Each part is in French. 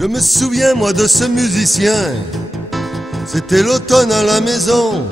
Je me souviens moi de ce musicien, c'était l'automne à la maison.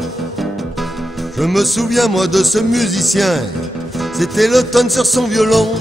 Je me souviens moi de ce musicien, c'était l'automne sur son violon.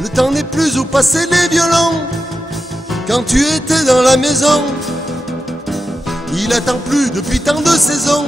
Le temps n'est plus où passer les violons, quand tu étais dans la maison. Il attend plus depuis tant de saisons,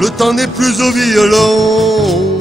le temps n'est plus au violon.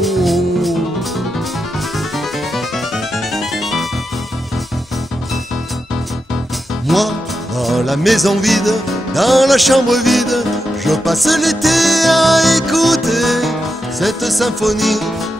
Dans la maison vide, dans la chambre vide, je passe l'été à écouter cette symphonie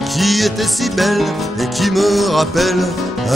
qui était si belle et qui me rappelle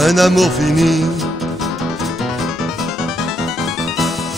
un amour fini.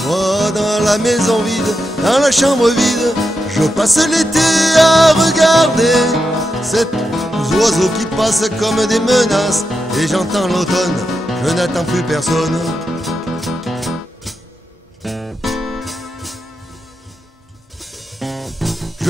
Moi, dans la maison vide, dans la chambre vide, je passe l'été à regarder ces oiseaux qui passent comme des menaces et j'entends l'automne, je n'attends plus personne.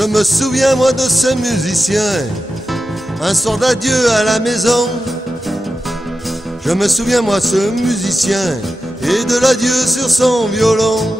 Je me souviens moi de ce musicien, un soir d'adieu à la maison. Je me souviens moi de ce musicien et de l'adieu sur son violon.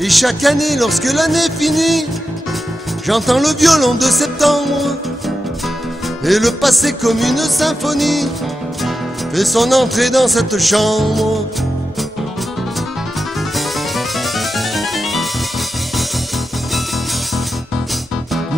Et chaque année, lorsque l'année finit, j'entends le violon de septembre et le passé comme une symphonie fait son entrée dans cette chambre.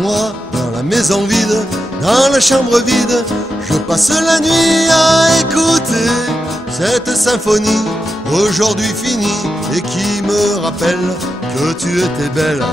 Moi, dans la maison vide, dans la chambre vide, je passe la nuit à écouter cette symphonie, aujourd'hui finie, et qui me rappelle que tu étais belle.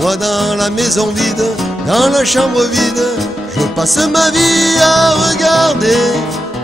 Moi, dans la maison vide, dans la chambre vide, je passe ma vie à regarder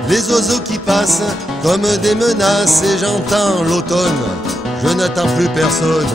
les oiseaux qui passent comme des menaces, et j'entends l'automne, je n'attends plus personne.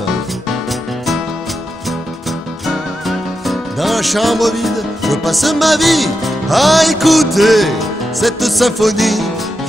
Dans la chambre vide, je passe ma vie à écouter cette symphonie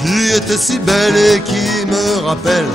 qui était si belle et qui me rappelle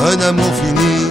un amour fini.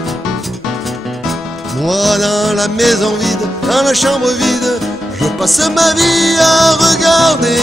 Moi dans la maison vide, dans la chambre vide, je passe ma vie à regarder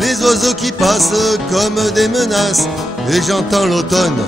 les oiseaux qui passent comme des menaces et j'entends l'automne,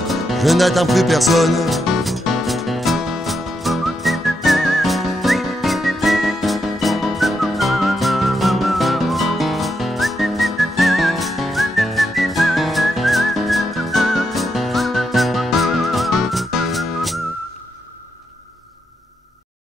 je n'attends plus personne.